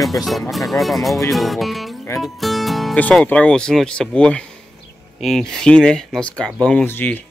Prontinho, pessoal. A máquina agora tá nova de novo, ó. Vendo? Pessoal, eu trago a vocês notícia boa. Enfim, né? Nós acabamos de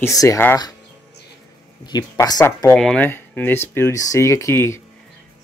encerrar, de passar palma, né? Nesse período de seca que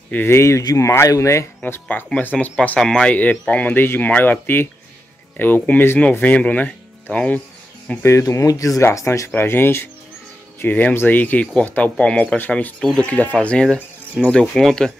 veio de maio, né? Nós começamos a passar maio, é, palma desde maio até é, o começo de novembro, né? Então, um período muito desgastante pra gente. Tivemos aí que cortar o palmal praticamente todo aqui da fazenda. Não deu conta.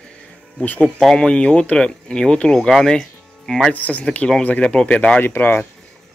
Buscou palma em, outra, em outro lugar, né? Mais de 60 quilômetros aqui da propriedade para estar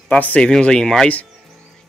tá servindo os animais.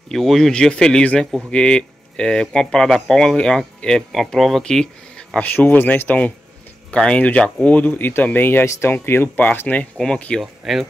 E hoje um dia feliz, né? Porque é, com a parada da palma é uma, é uma prova que as chuvas né, estão caindo de acordo e também já estão criando pasto, né? Como aqui, ó. Tá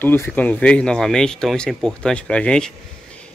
Tudo ficando verde novamente, então isso é importante pra gente.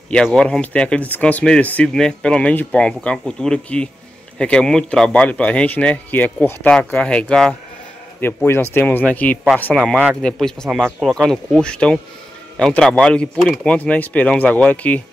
E agora vamos ter aquele descanso merecido, né? Pelo menos de palma, porque é uma cultura que requer muito trabalho pra gente, né? Que é cortar, carregar. Depois nós temos né, que passar na máquina, depois passar na máquina, colocar no coxo. Então é um trabalho que por enquanto, né? Esperamos agora que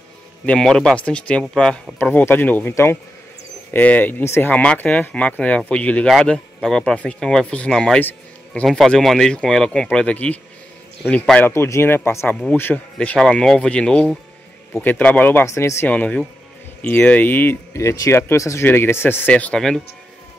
demora bastante tempo para voltar de novo. Então é, encerrar a máquina, né? a máquina já foi desligada, agora para frente não vai funcionar mais. Nós vamos fazer o manejo com ela completa aqui, limpar ela todinha, né, passar a bucha, deixar ela nova de novo, porque trabalhou bastante esse ano, viu? E aí é, tirar toda essa sujeira aqui, desse excesso, tá vendo?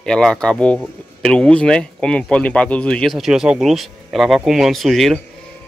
Ela acabou pelo uso, né? Como não pode limpar todos os dias, só tira só o grosso, ela vai acumulando sujeira.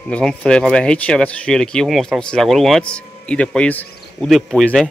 Nós vamos fazer, a retirada dessa sujeira aqui, eu vou mostrar vocês agora o antes e depois o depois, né?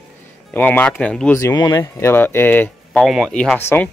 É uma máquina duas em uma, né? Ela é palma e ração.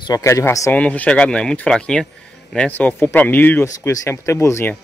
Só que a de ração eu não sou chegado não, é muito fraquinha, né? Só for para milho, as coisas assim, é até bozinha.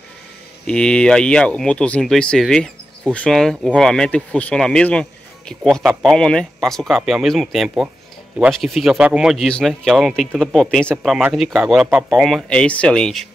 E aí a, o motorzinho 2CV funciona, o rolamento funciona a mesma que corta a palma, né? Passa o capé ao mesmo tempo, ó. Eu acho que fica fraco como eu disse, né? Que ela não tem tanta potência para máquina de carro. Agora para palma é excelente.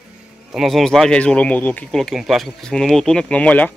Então nós vamos lá, já isolou o motor aqui, coloquei um plástico por cima do motor, né? Para não molhar.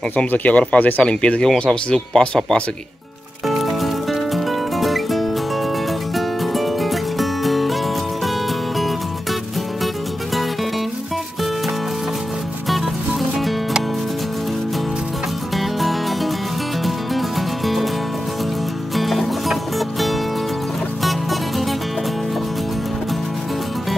Nós vamos aqui agora fazer essa limpeza aqui, eu vou mostrar pra vocês o passo a passo aqui.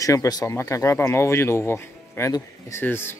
Prontinho, pessoal. A máquina agora tá nova de novo, ó. Tá vendo? Esses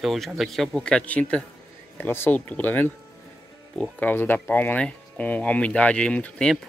ferrujados aqui, ó. Porque a tinta, ela soltou, tá vendo? Por causa da palma, né? Com a umidade aí muito tempo.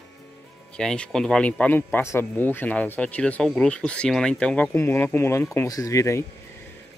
Que a gente, quando vai limpar, não passa bucha, nada. Só tira só o grosso por cima, né? Então vai acumulando, acumulando, como vocês viram aí.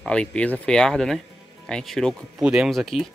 A limpeza foi árdua, né? A gente tirou o que pudemos aqui.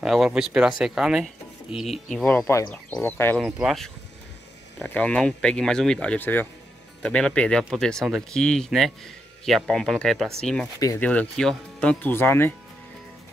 Agora vou esperar secar, né? E envelopar ela. Colocar ela no plástico. Para que ela não pegue mais umidade, pra você ver, ó. Também ela perdeu a proteção daqui, né? Que a palma para não cair para cima. Perdeu daqui, ó. Tanto usar, né?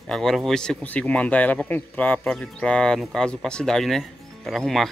Agora eu vou ver se eu consigo mandar ela para comprar, para no caso, para cidade, né? Para arrumar.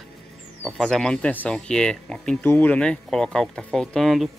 Para fazer a manutenção, que é uma pintura, né? Colocar o que tá faltando.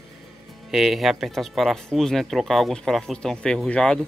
É, reapertar os parafusos, né? Trocar alguns parafusos que estão enferrujados.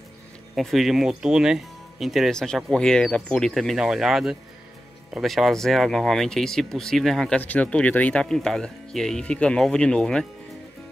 Conferir motor, né? Interessante a correia da poli também dar uma olhada. Para deixar ela zero novamente aí, se possível, né, arrancar essa tinta toda também tá pintada. Que aí fica nova de novo, né?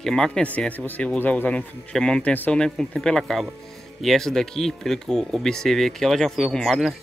Que máquina é assim, né? Se você usar, usar não chamando atenção, né? Com o tempo ela acaba. E essa daqui, pelo que eu observei aqui, ela já foi arrumada, né?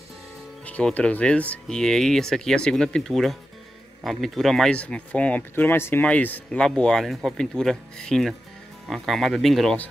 Acho que outras vezes. E aí essa aqui é a segunda pintura. Uma pintura mais, uma pintura mais assim, mais laboar, né? Não foi uma pintura fina. Uma camada bem grossa.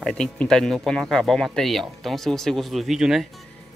Aí tem que pintar de novo para não acabar o material. Então se você gostou do vídeo, né?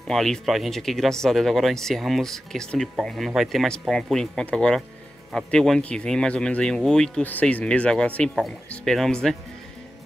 Um alívio pra gente aqui, graças a Deus. Agora encerramos questão de palma. Não vai ter mais palma por enquanto agora. Até o ano que vem, mais ou menos aí 8, 6 meses agora sem palma. Esperamos, né?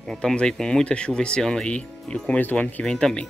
Contamos aí com muita chuva esse ano aí e o começo do ano que vem também.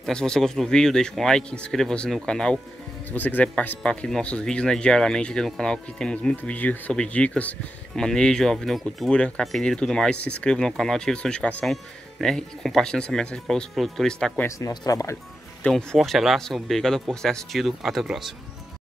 Então se você gostou do vídeo, deixe um like, inscreva-se no canal. Se você quiser participar aqui dos nossos vídeos né, diariamente aqui no canal, que temos muito vídeo sobre dicas, manejo, avinocultura, capineira e tudo mais, se inscreva no canal, ative sua notificação né, e compartilhe essa mensagem para os produtores estar conhecendo nosso trabalho. Então um forte abraço, obrigado por ter assistido, até o próximo.